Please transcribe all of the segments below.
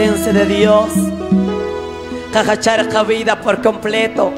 presencia de Dios. Cajachar vida por completo.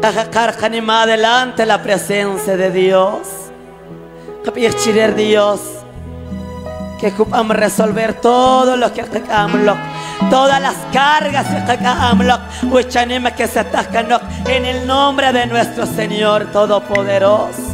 Cajacar más adelante la presencia de Dios. Capir Dios. Que ocupamos resolver todo lo que hagamos todas las cargas que se atacan en el nombre de nuestro Señor Todopoderoso.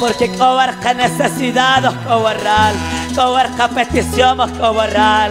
Porque cobarca necesidad cobarral, cobarca petición cobarral,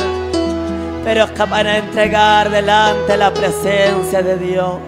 pero que van a entregar delante la presencia de Dios.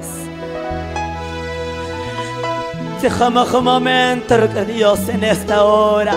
Fijamos un momento que Dios en esta hora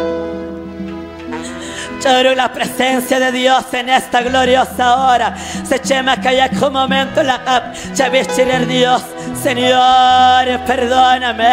Choro la presencia de Dios en esta gloriosa hora. Se chema un momento la cap. Chavichirer Dios. Señor, perdóname.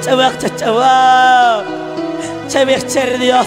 Chavak, chavak. Chavichirer Dios.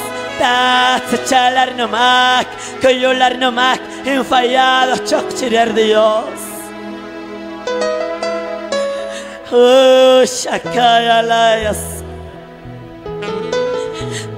Chalar nomás. Coyolar nomás. Enfallado. Chokchirer Dios.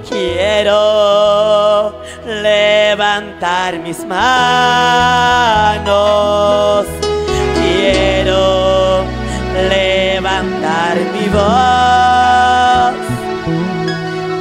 Quiero levantar mis manos. Quiero levantar mi voz.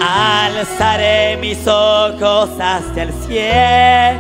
Alzaré mis ojos hacia el cielo.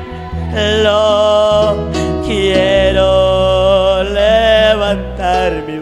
Quiero levantar mi.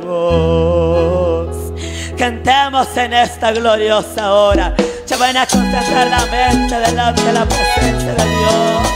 Cantemos en esta gloriosa hora. Se van a concentrar la mente delante de la presencia de Dios.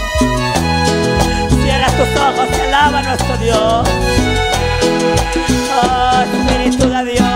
Cierra tus ojos y alaba a nuestro Dios. Oh, Espíritu de Dios.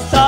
さ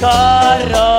cara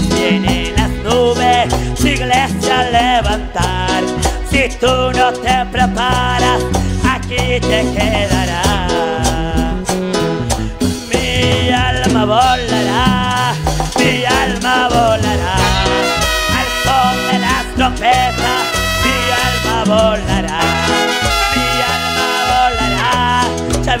Al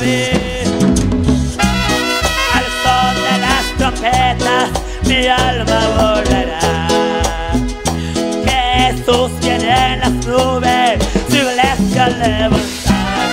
son de las trompetas mi alma volará. Jesús viene en las nubes, su iglesia levantar.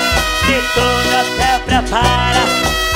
Si tú no te preparas,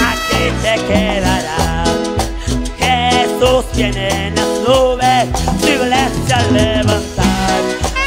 aquí te quedará. Jesús viene en las nubes, su iglesia levantar.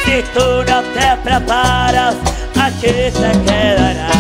Si tú no te preparas, aquí te quedará.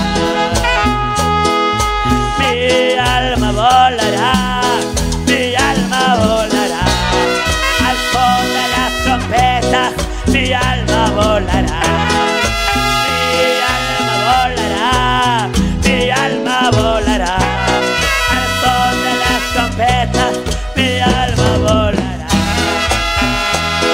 alma volará.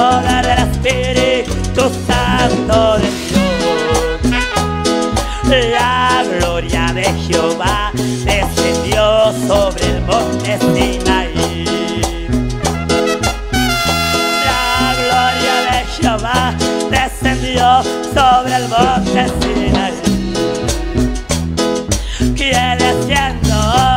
moda del Espíritu Santo.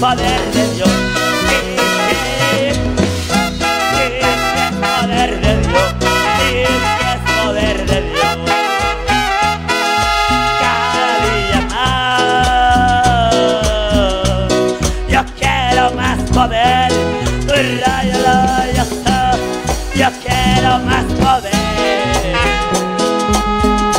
parece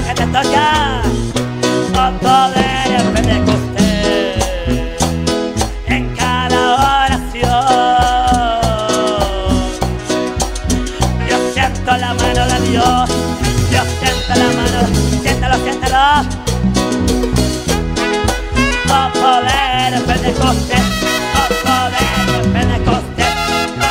lo que te toca. Otto de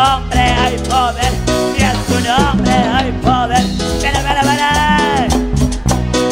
nombre hay poder, y en su nombre hay poder. Vere, vere, vere.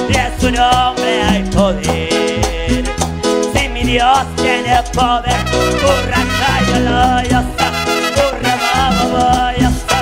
Y en su nombre hay poder. Si mi Dios tiene poder, curra y lo yo sé, curra mamá yo sé,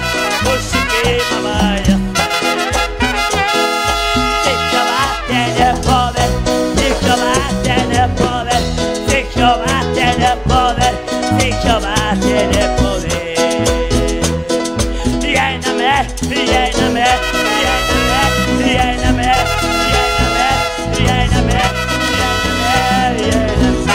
ushiki mamá yo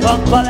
Come,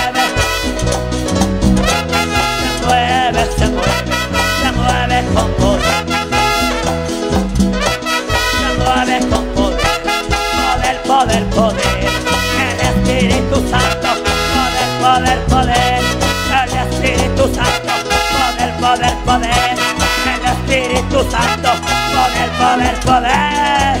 Espíritu Santo, poder, poder, poder.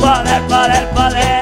Poder, poder, poder,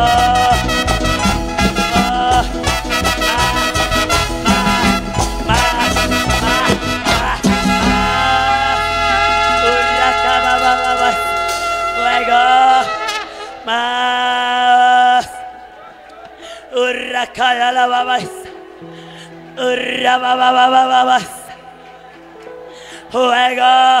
Fuego,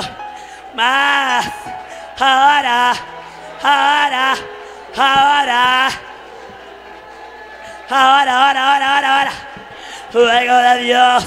más. Ahora, ahora, ahora. Ahora, ahora, ahora, ahora, ahora. Fuego de Dios,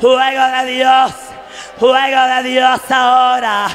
fuego de Dios, fuego de Dios ahora.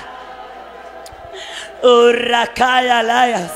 Urracaya layas.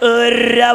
Urra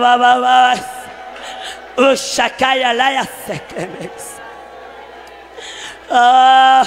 Ah,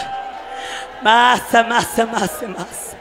más, más, más, más.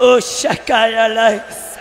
Ushakaya layas.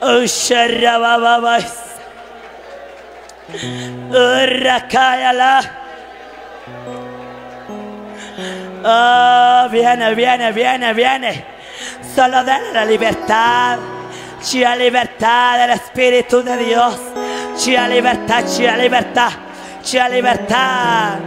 Usharabababas. Urracaya la. Oh, viene, viene, viene, viene. Solo de la libertad. Chia libertad del Espíritu de Dios. Chia libertad, chia libertad, chia libertad.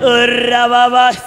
Urrababas.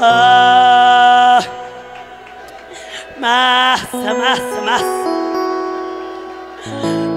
Oh, más, más, más.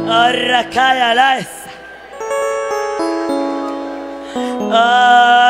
Urracaya la esa.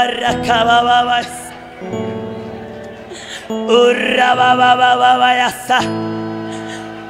Arrakabababas. Urrababababayasa.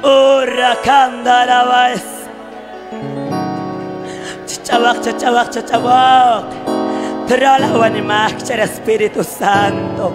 Urrakandarabas. Chichabak, chichabak, chichabak. Trolawan Master Espíritu Santo.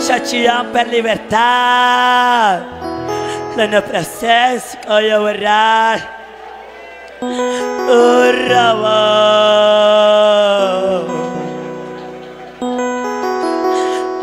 Shachiam per libertad. La no presencia hoy a orar. Urraba.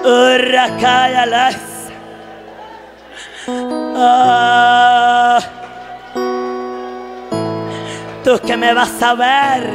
Urrakaya Ah. Tú que me vas a ver.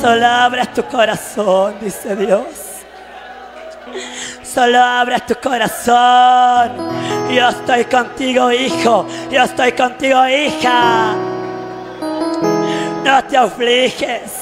Solo abres tu corazón, dice Dios. Solo abres tu corazón. Yo estoy contigo, hijo. Yo estoy contigo, hija. No te afliges.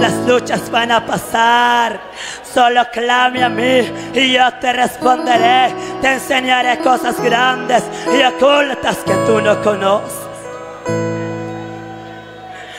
Las luchas van a pasar. Solo clame a mí y yo te responderé. Te enseñaré cosas grandes y ocultas que tú no conoces.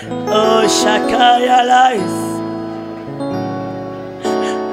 Oh, Shakaya Lais.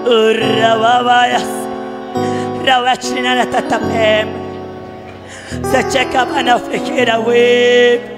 Urrababayas. Rawachinana tatapem. Se checa van a afligir a Wib.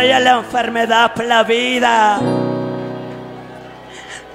La enfermedad por la vida.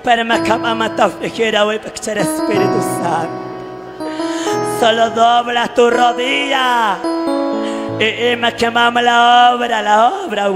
Pero me acaba de Wib, porque eres Espíritu Santo. Solo dobla tu rodilla. Y, y me quemamos la obra, la obra.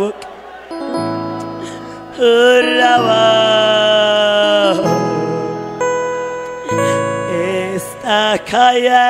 Está cayendo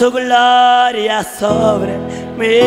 su gloria sobre mí.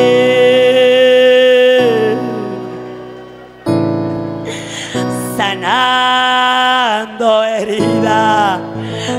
Sanando herida,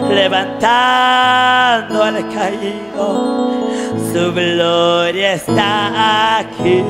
levantando al caído, su gloria está aquí.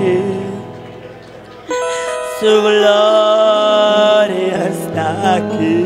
Su gloria está aquí.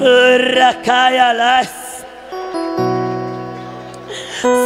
Racayalas.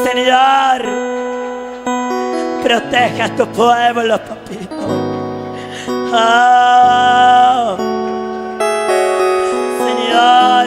Señor, protege a tu pueblo, papito. Oh, Señor,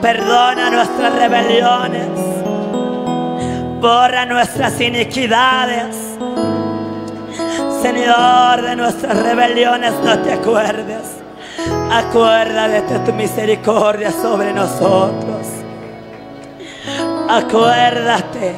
perdona nuestras rebeliones, borra nuestras iniquidades. Señor, de nuestras rebeliones no te acuerdes. Acuérdate de tu misericordia sobre nosotros. Acuérdate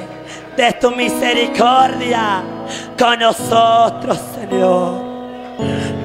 de tu misericordia con nosotros, Señor.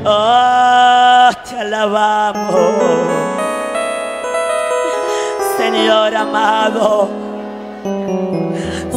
Oh, te alabamos. Señor amado,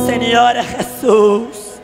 Señor Jesús,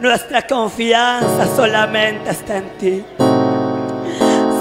nuestra confianza solamente está en ti.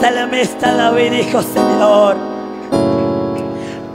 Salmista David dijo, Señor,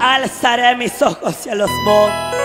alzaré mis ojos hacia los montes.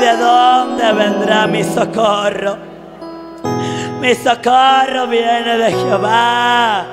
¿De dónde vendrá mi socorro? Mi socorro viene de Jehová,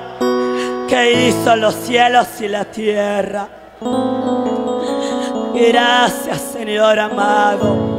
que hizo los cielos y la tierra. Gracias, Señor amado.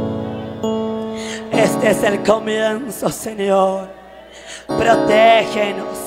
Este es el comienzo, Señor. Protégenos,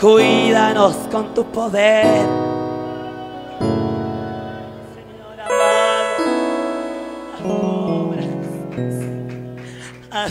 cuídanos con tu poder.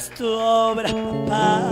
Tu obra, papá.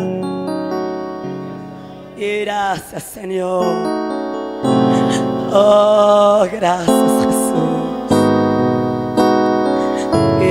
Y gracias, Señor. Oh, gracias, Jesús.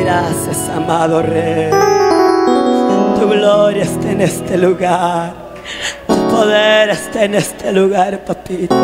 Gracias, amado Rey. Tu gloria está en este lugar. Tu poder está en este lugar, papito.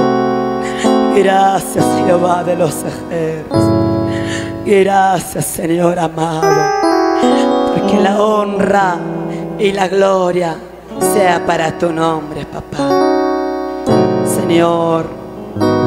Gracias, Jehová de los ejércitos. Gracias, Señor amado. Porque la honra y la gloria sea para tu nombre, papá. Señor,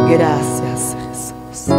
gracias, Jesús.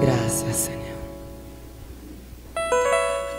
Gracias, Señor.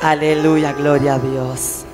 Aleluya, gloria a Dios.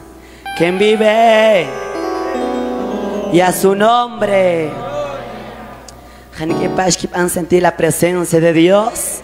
Quien vive y a su nombre. han sentir la presencia de Dios.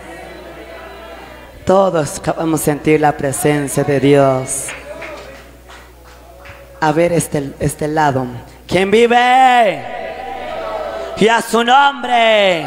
Todos vamos a sentir la presencia de Dios. A ver este, este lado. ¿Quién vive? Y a su nombre.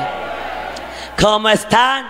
¿Cómo están?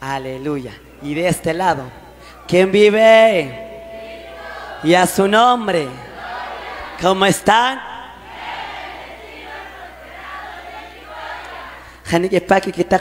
Aleluya. Y de este lado. ¿Quién vive? Y a su nombre. ¿Cómo están?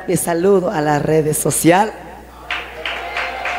que saludo a las redes sociales.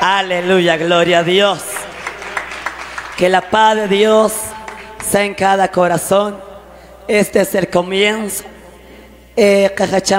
Aleluya, gloria a Dios. Que la paz de Dios sea en cada corazón. Este es el comienzo. Eh,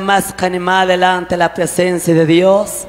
más más delante la presencia de Dios.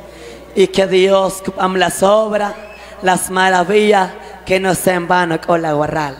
Y que Dios am las obras, las maravillas que no se en vano con la guarral.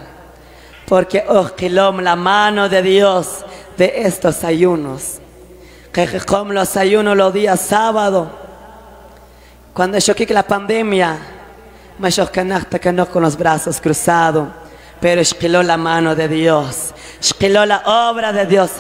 Porque oh, la mano de Dios de estos ayunos que los ayunos los días sábado, cuando yo que la pandemia, me que no con los brazos cruzados, pero esquiló la mano de Dios, esquiló la obra de Dios,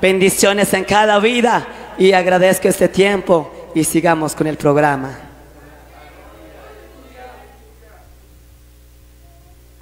Bendiciones en cada vida y agradezco este tiempo y sigamos con el programa.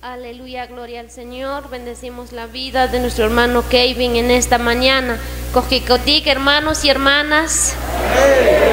Aleluya, gloria al Señor. Bendecimos la vida de nuestro hermano Kevin en esta mañana. Cojicotic, hermanos y hermanas.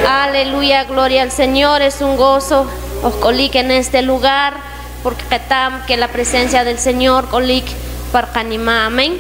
Aleluya, gloria al Señor. Es un gozo. Oscolic en este lugar. Porque que la presencia del Señor colic parcanima. Amén.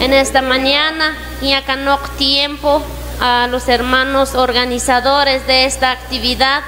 En esta mañana, y acá no tiempo a los hermanos organizadores de esta actividad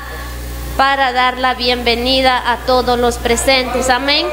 para dar la bienvenida a todos los presentes. Amén.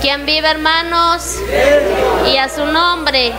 Quien vive, hermanos, y a su nombre.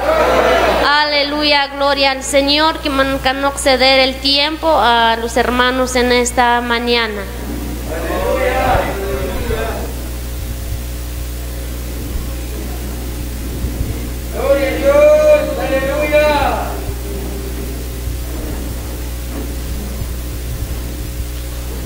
Aleluya, gloria al Señor, que no ceder el tiempo a los hermanos en esta mañana.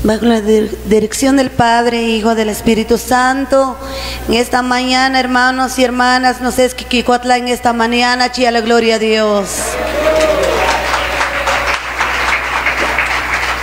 Bajo la dirección del Padre, Hijo del Espíritu Santo. En esta mañana, hermanos y hermanas, nos es Kikikuatla en esta mañana, chía la gloria a Dios.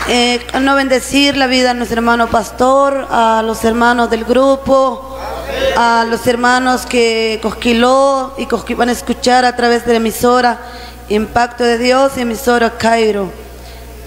Eh, no bendecir la vida a nuestro hermano pastor, a los hermanos del grupo, a los hermanos que cosquiló y van a escuchar a través de la emisora Impacto de Dios y emisora Cairo.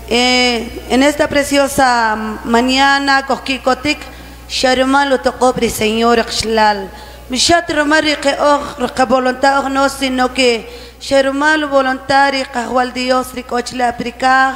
Eh, en esta preciosa mañana, Cosquicotic, Sharumal Tocobri, Señor Xlal. Mishat Romari que og, que voluntad no, sino que Sharumal voluntari, Cajual Dios, Ricochla Pricaj,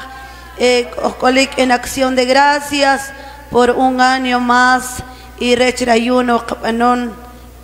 eh, Ocolik en acción de gracias por un año más y rechirayuno kapanon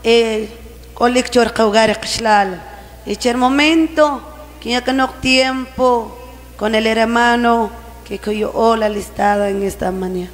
eh, Olik chorcaugare kishlal. Echer momento que ya que no tiempo con el hermano que coyó la listada en esta mañana.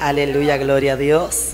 Aleluya, gloria a Dios.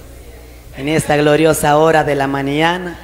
En esta gloriosa hora de la mañana,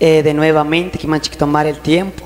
eh, de nuevamente que manche que tomar el tiempo,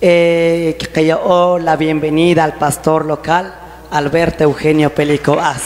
eh, que cayó la bienvenida al pastor local, Alberto Eugenio Pelicoaz.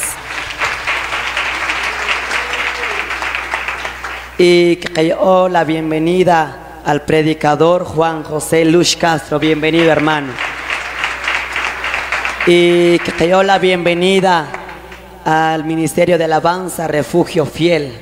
Y que cayó la bienvenida al predicador Juan José Luz Castro. Bienvenido, hermano. Y que cayó la bienvenida al Ministerio de Alabanza Refugio Fiel.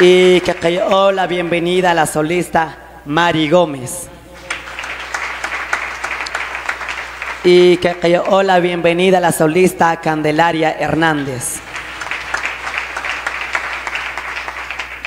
Y que cayó la bienvenida a la solista Mari Gómez. Y que cayó la bienvenida a la solista Candelaria Hernández.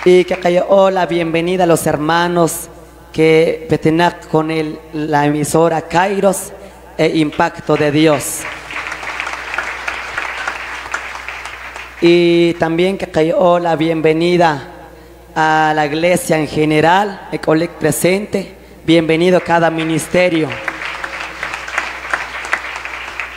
Y que cayó la bienvenida a los hermanos que petenac con la emisora Kairos e Impacto de Dios. Y también que cayó la bienvenida a la iglesia en general, el colegio presente, bienvenido a cada ministerio.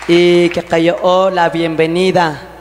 Y que cayó la bienvenida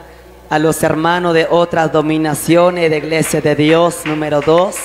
a los hermanos de otras dominaciones de Iglesia de Dios, número dos,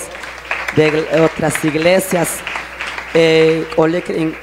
de otras iglesias. Eh,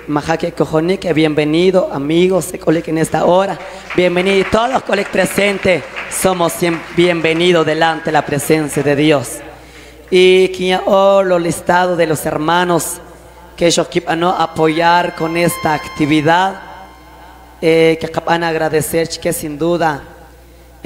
Majaque Cojonique, bienvenido, amigos, en esta hora. Bienvenidos todos, coleg presentes. Somos bienvenidos delante de la presencia de Dios. Y que oh, lo listado de los hermanos que ellos van a apoyar con esta actividad, eh, que van a agradecer que sin duda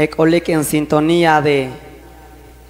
Ecolik en sintonía de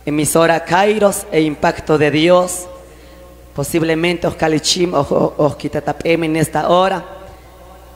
emisora Kairos e Impacto de Dios. Posiblemente Oscalichim o Kitatapem en esta hora.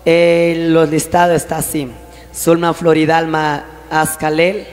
Eh, los listados está así. Sulman Floridalma Ascalel,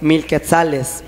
mil quetzales.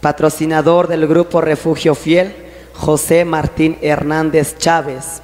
Patrocinador del grupo Refugio Fiel, José Martín Hernández Chávez.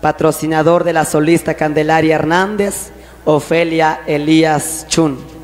Patrocinador de la solista Candelaria Hernández, Ofelia Elías Chun.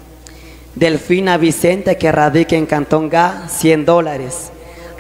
Delfina Vicente que radica en Cantón Ga, 100 dólares.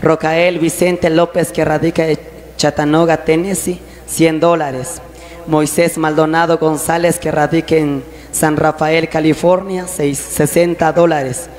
Rocael Vicente López que radica en Chattanooga, Tennessee, 100 dólares. Moisés Maldonado González que radica en San Rafael, California, 60 dólares.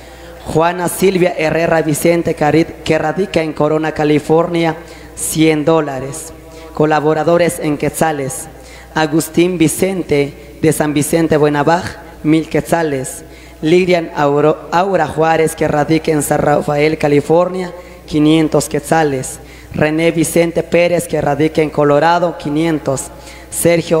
Juana Silvia Herrera Vicente que radica en Corona, California, 100 dólares. Colaboradores en Quetzales. Agustín Vicente de San Vicente Buenabaj, mil quetzales. Lilian Aura Juárez, que radica en San Rafael, California, 500 quetzales. René Vicente Pérez, que radica en Colorado, 500. Sergio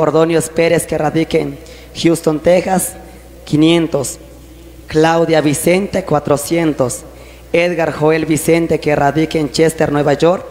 Ordóñez Pérez, que radica en Houston, Texas, 500. Claudia Vicente, 400. Edgar Joel Vicente, que radica en Chester, Nueva York,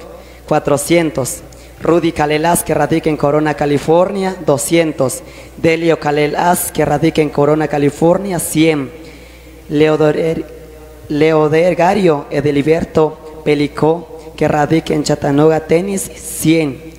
400. Rudy Calelas, que radica en Corona, California, 200. Delio Calelas, que radica en Corona, California, 100. Leoder, Leodergario Ediliberto Pelicó, que radica en Chattanooga, Tenis, 100.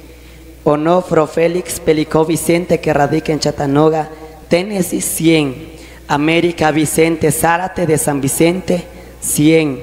Onofro Félix Pelicó Vicente, que radica en Chattanooga, Tennessee, 100. América Vicente Zárate de San Vicente, 100.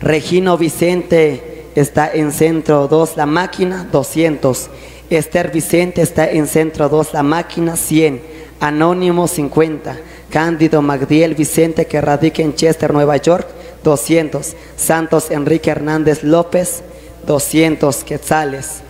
Regino Vicente está en Centro 2 La Máquina, 200. Esther Vicente está en Centro 2 La Máquina, 100. Anónimo, 50. Cándido Magdiel Vicente, que radica en Chester, Nueva York, 200. Santos Enrique Hernández López, 200 quetzales.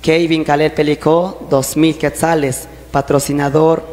Kevin Calel Pelicó, 2000 quetzales. Patrocinador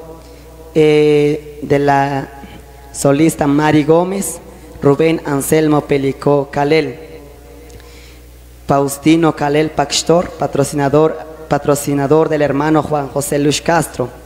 eh, de la solista Mari Gómez, Rubén Anselmo Pelicó Calel. Faustino Calel Paxtor, patrocinador, patrocinador del hermano Juan José Luz Castro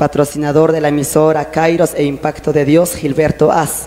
patrocinador de la emisora Kairos e Impacto de Dios, Gilberto As.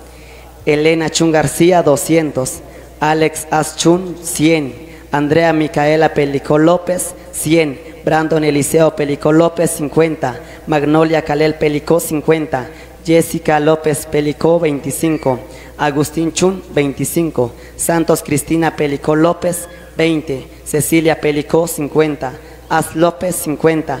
Elena Chun García, 200. Alex As Chun, 100. Andrea Micaela Pelicó López, 100. Brandon Eliseo Pelicó López, 50. Magnolia Calel Pelicó, 50. Jessica López Pelicó, 25. Agustín Chun, 25. Santos Cristina Pelicó López, 20. Cecilia Pelicó, 50. As López 50,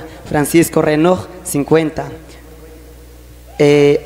Francisco Renoj 50, eh,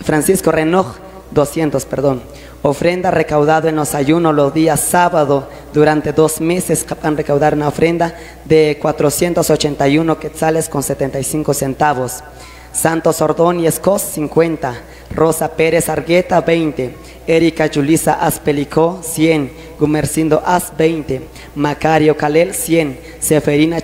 Francisco Renoj 200, perdón. Ofrenda recaudado en los ayunos los días sábado durante dos meses. Capan recaudar una ofrenda de 481 quetzales con 75 centavos. Santos Ordóñez Cos 50, Rosa Pérez Argueta 20, Erika Yulisa Aspelicó 100, Gumercindo As 20, Macario Calel 100, Seferina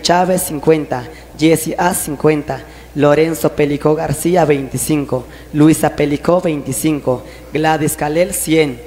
Chávez 50, Jesse As 50, Lorenzo Pelicó García 25, Luisa Pelicó 25, Gladys Calel 100,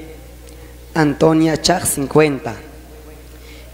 Antonia Chach 50.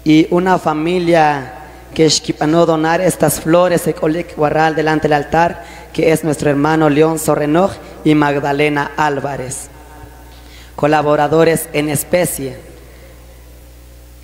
Y una familia que esquipanó donar estas flores de Colic Guarral delante del altar, que es nuestro hermano León Sorrenoj y Magdalena Álvarez. Colaboradores en especie.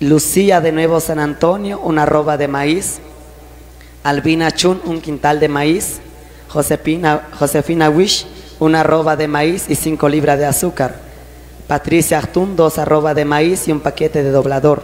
Lucía de Nuevo San Antonio, una roba de maíz. Albina Chun, un quintal de maíz. Josefina, Wish, una arroba de maíz y cinco libras de azúcar. Patricia Achtun, dos arroba de maíz y un paquete de doblador.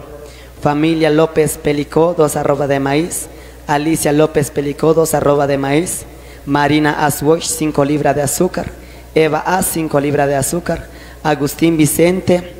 Familia López Pelicó, dos arroba de maíz. Alicia López Pelicó, dos arroba de maíz. Marina Aswash, cinco libras de azúcar. Eva A, cinco libras de azúcar. Agustín Vicente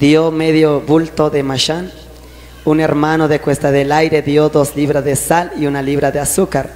dio medio bulto de machán. Un hermano de Cuesta del Aire dio dos libras de sal y una libra de azúcar.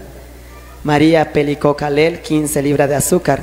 María Pelicó Calel, 15 libras de azúcar.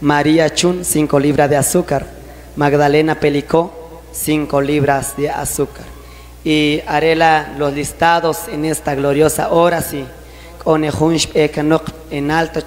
María Chun, 5 libras de azúcar. Magdalena Pelicó, 5 libras de azúcar. Y haré la- los listados en esta gloriosa hora, sí. Con en alto.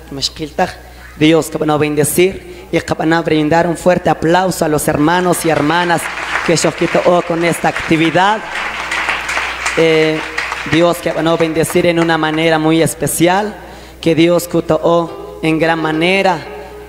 Dios que bendecir y van a brindar un fuerte aplauso a los hermanos y hermanas que yo quito con esta actividad. Eh, Dios que van a bendecir en una manera muy especial, que Dios cuto en gran manera,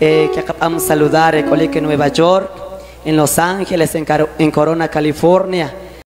eh, que acabamos de saludar el colegio en Nueva York, en Los Ángeles, en Corona, California,